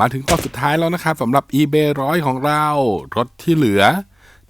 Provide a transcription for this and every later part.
มาถึงตอนสุดท้ายแล้วนะครับสำหรับ eBay ร้อยของเรา รถที่เหลือ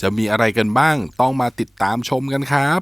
จะมีอะไรกันบ้างต้องมาติดตามชมกันครับ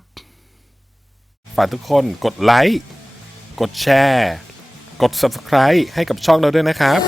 ฝากทุกคนกดไลค์ กดแชร์ กด Subscribe ให้กับช่องเราด้วยนะครับ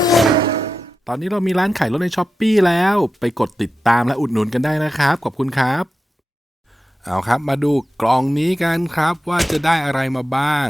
ตอนนี้เรามีร้านขายรถในช้อปปีแล้วไปกดติดตามและอุดหนุนกันได้นะครับ ขอบคุณครับ เอาครับมาดูกล่องนี้กันครับว่าจะได้อะไรมาบ้าง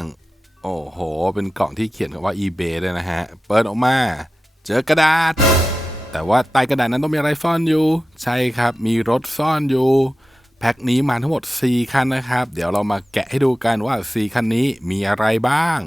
โอ้โห เป็นกล่องที่เขียนคำว่า eBay ด้วยนะฮะ เปิดออกมา เจอกระดาษ แต่ว่าใต้กระดาษนั้นต้องมีอะไรซ่อนอยู่ ใช่ครับ มีรถซ่อนอยู่ แพ็คนี้มาทั้งหมด 4 คันนะครับ เดี๋ยวเรามาแกะให้ดูกันว่า 4 คันนี้มีอะไรบ้าง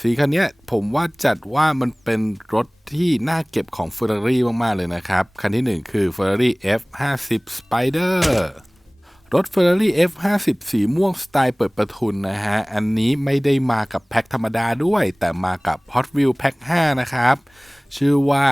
สีคันนี้ผมว่าจัดว่ามันเป็นรถที่น่าเก็บของ Ferrari มาก ๆ เลยนะครับ คันที่ 1 คือ Ferrari F50 Spider รถ Ferrari F50 สีม่วงสไตล์เปิดประทุนนะฮะ อันนี้ไม่ได้มากับแพ็คธรรมดาด้วย แต่มากับ Hot Wheels แพ็ค5นะครับ ชื่อว่า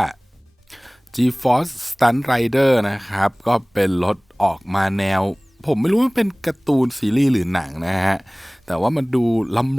GeForce Stunt Rider นะครับ ก็เป็นรถออกมาแนว ผมไม่รู้ว่าเป็นการ์ตูนซีรีส์หรือหนังนะฮะ แต่ว่ามันดู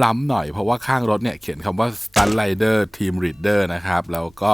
ล้ำๆหน่อยเพราะว่าข้างรถเนี่ยเขียนคำว่า Stunt Rider Team Reader นะครับ แล้วก็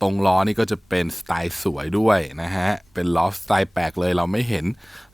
ตรงล้อนี่ก็จะเป็นสไตล์สวยด้วยนะฮะ เป็นล้อสไตล์แปลกเลยเราไม่เห็น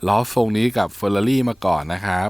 ล้อทรงนี้กับ Ferrari มาก่อนนะครับ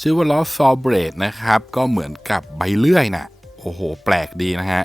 ชื่อว่าล้อ s a w b r a d นะครับ ก็เหมือนกับใบเลื่อยนะโอ้โห แปลกดีนะฮะ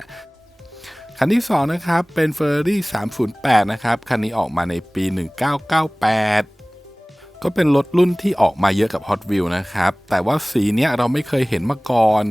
คันที่ 2 นะครับ เป็น Ferrari 308 นะครับ คันนี้ออกมาในปี 1998ก็เป็นรถรุ่นที่ออกมาเยอะกับ Hot Wheels นะครับ แต่ว่าสีเนี้ยเราไม่เคยเห็นมาก่อน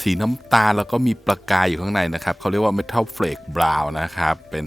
สีน้ำตาลแล้วก็มีประกายอยู่ข้างในนะครับเขาเรียกว่า Metal Flake Brown นะครับ เป็น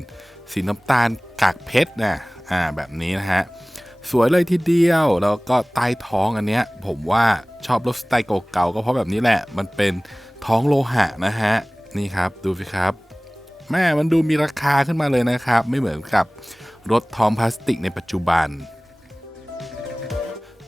สีน้ำตาลกากเพชรนะอ่าแบบนี้นะฮะ สวยเลยทีเดียว แล้วก็ใต้ท้องอันเนี้ย ผมว่าชอบรถสไตล์เก่าๆก็เพราะแบบนี้แหละ มันเป็นท้องโลหะนะฮะ นี่ครับดูสิครับ แม่มันดูมีราคาขึ้นมาเลยนะครับ ไม่เหมือนกับรถท้องพลาสติกในปัจจุบัน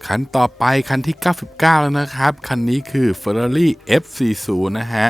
คันต่อไปคันที่ 99 แล้วนะครับ คันนี้คือ Ferrari F40 นะฮะ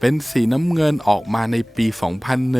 เป็นสีน้ำเงินออกมาในปี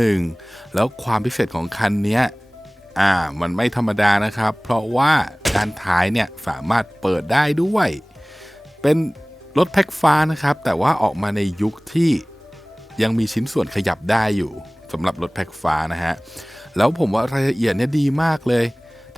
2001 แล้วความพิเศษของคันนี้อ่า มันไม่ธรรมดานะครับ เพราะว่าด้านท้ายเนี่ยสามารถเปิดได้ด้วย เป็นรถแพ็คฟ้านะครับ แต่ว่าออกมาในยุคที่ยังมีชิ้นส่วนขยับได้อยู่สำหรับรถแพ็คฟ้านะฮะ แล้วผมว่ารายละเอียดเนี่ยดีมากเลย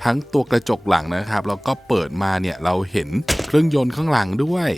ทั้งตัวกระจกหลังนะครับแล้วก็เปิดมาเนี่ยเราเห็นเครื่องยนต์ข้างหลังด้วย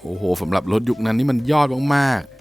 โอ้โหสำหรับรถยุคนั้นนี่มันยอดมากๆ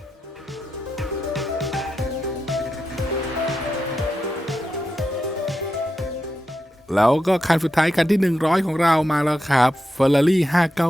แล้วก็คันสุดท้ายคันที่ 100 ของเรามาแล้วครับ Ferrari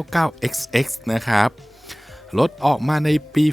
599XX นะครับ รถออกมาในปี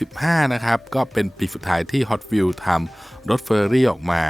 2015 นะครับ ก็เป็นปีสุดท้ายที่ Hot Wheels ทำรถ Ferrari ออกมา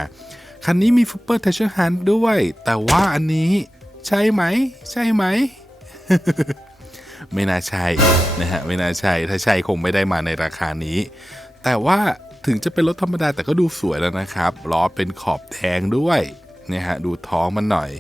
คันนี้มี Super Treasure Hunt ด้วย แต่ว่าอันนี้ใช่ไหม ใช่ไหม ไม่น่าใช่นะฮะ ไม่น่าใช่ ถ้าใช่คงไม่ได้มาในราคานี้ แต่ว่าถึงจะเป็นรถธรรมดาแต่ก็ดูสวยแล้วนะครับล้อเป็นขอบแดงด้วยเนี่ยฮะดูท้องมันหน่อย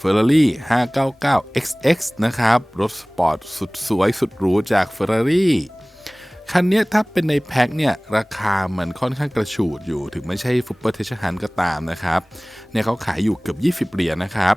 Ferrari 599XX นะครับ รถสปอร์ตสุดสวยสุดหรูจาก Ferrari คันนี้ถ้าเป็นในแพ็คเนี่ยราคามันค่อนข้างกระฉูดอยู่ถึงไม่ใช่ Super t e a s u r Hunt ก็ตามนะครับเนี่ยเขาขายอยู่เกือบ 20 เหรียญนะครับ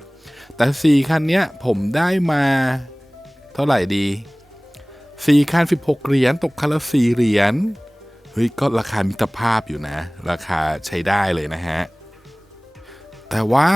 แต่ 4 คันนี้ผมได้มาเท่าไหร่ดี 4 คัน 16 เหรียญตกคันละ 4 เหรียญเฮ้ยก็ราคามิตรภาพอยู่นะ ราคาใช้ได้เลยนะฮะ แต่ว่า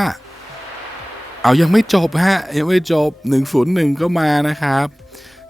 เอายังไม่จบฮะ ยังไม่จบ 101 ก็มานะครับ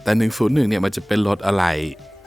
แต่ 101 เนี่ยมันจะเป็นรถอะไร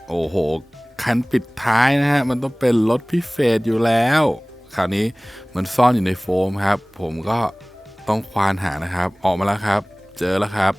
โอ้โห คันปิดท้ายนะฮะ มันต้องเป็นรถพิเศษอยู่แล้ว คราวนี้มันซ่อนอยู่ในโฟมครับ ผมก็ต้องควานหานะครับ ออกมาแล้วครับ เจอแล้วครับ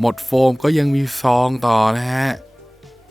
หมดโฟมก็ยังมีซองต่อนะฮะ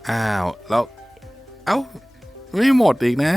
อ้าว แล้วเอ้า ไม่หมดอีกนะ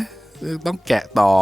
ต้องแกะต่อ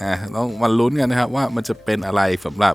อ่า ต้องมาลุ้นกันนะครับ ว่ามันจะเป็นอะไรสำหรับ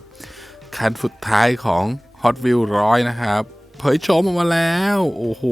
คันสุดท้ายของ Hot Wheels ร้อยนะครับ เผยโฉมออกมาแล้ว โอ้โห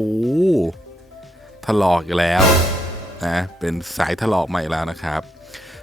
ถลอกอีกแล้วนะเป็นสายถลอกใหม่แล้วนะครับ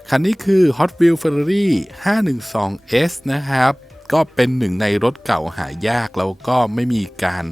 คันนี้คือ Hot Wheels Ferrari 512S นะครับ ก็เป็นหนึ่งในรถเก่าหายาก แล้วก็ไม่มีการ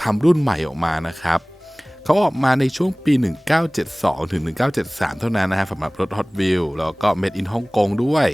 ทำรุ่นใหม่ออกมานะครับเขาออกมาในช่วงปี 1972 ถึง 1973 เท่านั้นนะฮะสำหรับรถ Hot Wheels แล้วก็ Made in ฮ่องกงด้วย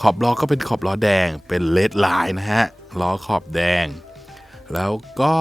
ขอบล้อก็เป็นขอบล้อแดงเป็นเลดไลน์นะฮะ ล้อขอบแดง แล้วก็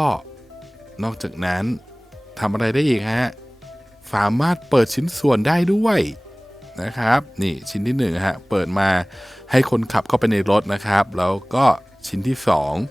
นอกจากนั้น ทำอะไรได้อีกฮะสามารถเปิดชิ้นส่วนได้ด้วยนะครับ นี่ชิ้นที่1ฮะเปิดมาให้คนขับเข้าไปในรถนะครับ แล้วก็ชิ้นที่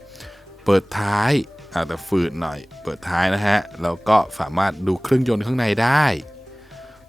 2 เปิดท้ายอาแต่ฝืดหน่อย เปิดท้ายนะฮะแล้วก็สามารถดูเครื่องยนต์ข้างในได้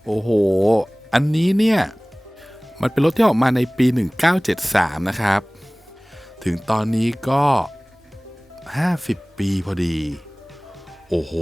โอ้โห อันนี้เนี่ย มันเป็นรถที่ออกมาในปี 1973 นะครับ ถึงตอนนี้ก็ 50 ปีพอดี โอ้โห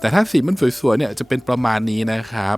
แต่ถ้าสีมันสวยๆเนี่ยจะเป็นประมาณนี้นะครับ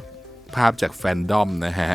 ภาพจากแฟนดอมนะฮะ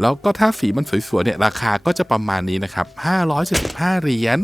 แล้วก็ถ้าสีมันสวยๆเนี่ยราคาก็จะประมาณนี้นะครับ575เหรียญ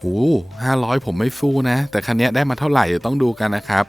โอ้ห้าร้อยผมไม่สู้นะ แต่คันนี้ได้มาเท่าไหร่เดี๋ยวต้องดูกันนะครับ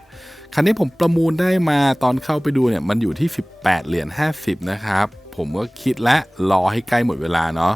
คันนี้ผมประมูลได้มาตอนเข้าไปดูเนี่ยมันอยู่ที่ 18 เหรียญ50 นะครับ ผมก็คิดและรอให้ใกล้หมดเวลาเนาะ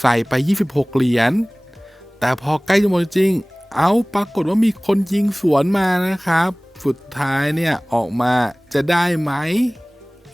ใส่ไป 26 เหรียญ แต่พอใกล้จะหมดจริง เอาปรากฏว่ามีคนยิงสวนมานะครับ สุดท้ายเนี่ยออกมาจะได้ไหม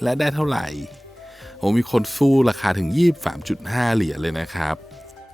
และได้เท่าไหร่โอ้มีคนสู้ราคาถึง 23.5 เหรียญเลยนะครับ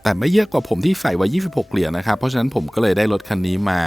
แต่ไม่เยอะกว่าผมที่ใส่ไว้ 26 เหรียญนะครับ เพราะฉะนั้นผมก็เลยได้รถคันนี้มา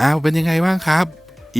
อ้าวเป็นยังไงบ้างครับ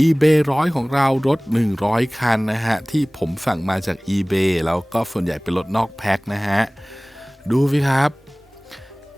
eBay ร้อยของเรารถ 100 คันนะฮะ ที่ผมสั่งมาจาก eBay แล้วก็ส่วนใหญ่เป็นรถนอกแพ็คนะฮะ ดูสิครับ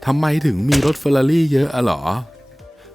ทำไมถึงมีรถเฟอร์รารี่เยอะอะหรอ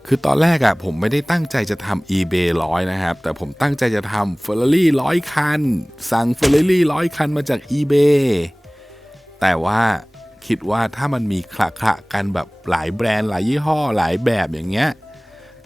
คือตอนแรกอะผมไม่ได้ตั้งใจจะทำ eBay ร้อยนะครับ แต่ผมตั้งใจจะทำเฟอร์รารี่ร้อยคัน สั่งเฟอร์รารี่ร้อยคันมาจาก eBay แต่ว่าคิดว่าถ้ามันมีคละคละกันแบบหลายแบรนด์หลายยี่ห้อหลายแบบอย่างเงี้ย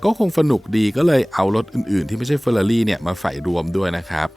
ก็คงสนุกดีก็เลยเอารถอื่นๆ ที่ไม่ใช่เฟอร์รารี่เนี่ยมาใส่รวมด้วยนะครับ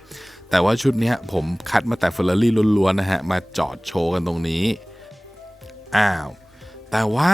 แต่ว่าชุดนี้ผมคัดมาแต่เฟอร์รารี่ล้วนๆนะฮะมาจอดโชว์กันตรงนี้ อ้าว แต่ว่า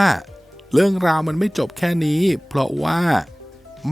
เรื่องราวมันไม่จบแค่นี้ เพราะว่า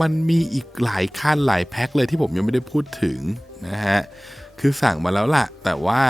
มันมีอีกหลายคันหลายแพ็คเลยที่ผมยังไม่ได้พูดถึงนะฮะ คือสั่งมาแล้วล่ะ แต่ว่า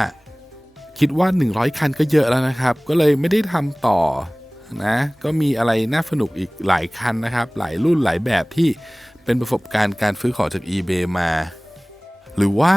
คิดว่า 100 คันก็เยอะแล้วนะครับ ก็เลยไม่ได้ทำต่อนะ ก็มีอะไรน่าสนุกอีกหลายคันนะครับ หลายรุ่นหลายแบบที่เป็นประสบการณ์การซื้อของจาก eBay มา หรือว่า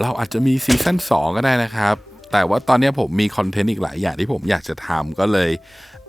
เราอาจจะมีซีซั่น2ก็ได้นะครับ แต่ว่าตอนนี้ผมมีคอนเทนต์อีกหลายอย่างที่ผมอยากจะทำก็เลย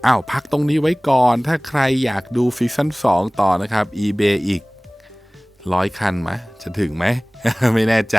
อ้าวพักตรงนี้ไว้ก่อน ถ้าใครอยากดูซีซั่น2 ต่อนะครับ eBay อีกร้อยคันไหมจะถึงไหม ไม่แน่ใจ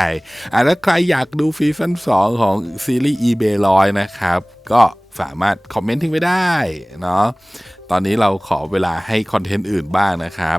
อะถ้าใครอยากดูซีซั่น2 ของซีรีส์ eBay ร้อยนะครับ ก็สามารถคอมเมนต์ทิ้งไว้ได้เนาะตอนนี้เราขอเวลาให้คอนเทนต์อื่นบ้างนะครับ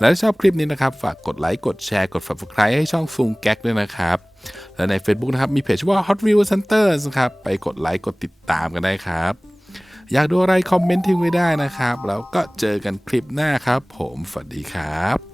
แล้วชอบคลิปนี้นะครับ ฝากกดไลค์ กดแชร์ กด subscribe ให้ช่องซุงแก๊กด้วยนะครับ และใน Facebook นะครับ มีเพจชื่อว่า Hot Wheels Centers นะครับ ไปกดไลค์ กดติดตามกันได้ครับ อยากดูอะไรคอมเมนต์ทิ้งไว้ได้นะครับ แล้วก็เจอกันคลิปหน้าครับ ผมสวัสดีครับ